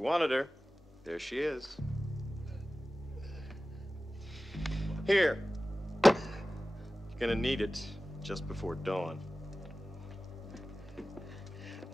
You wanted her. There she is. Here. You're gonna need it just before dawn.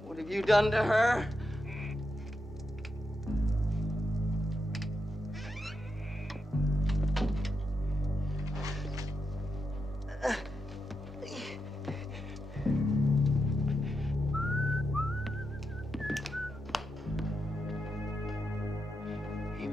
What have you done to her?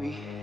me.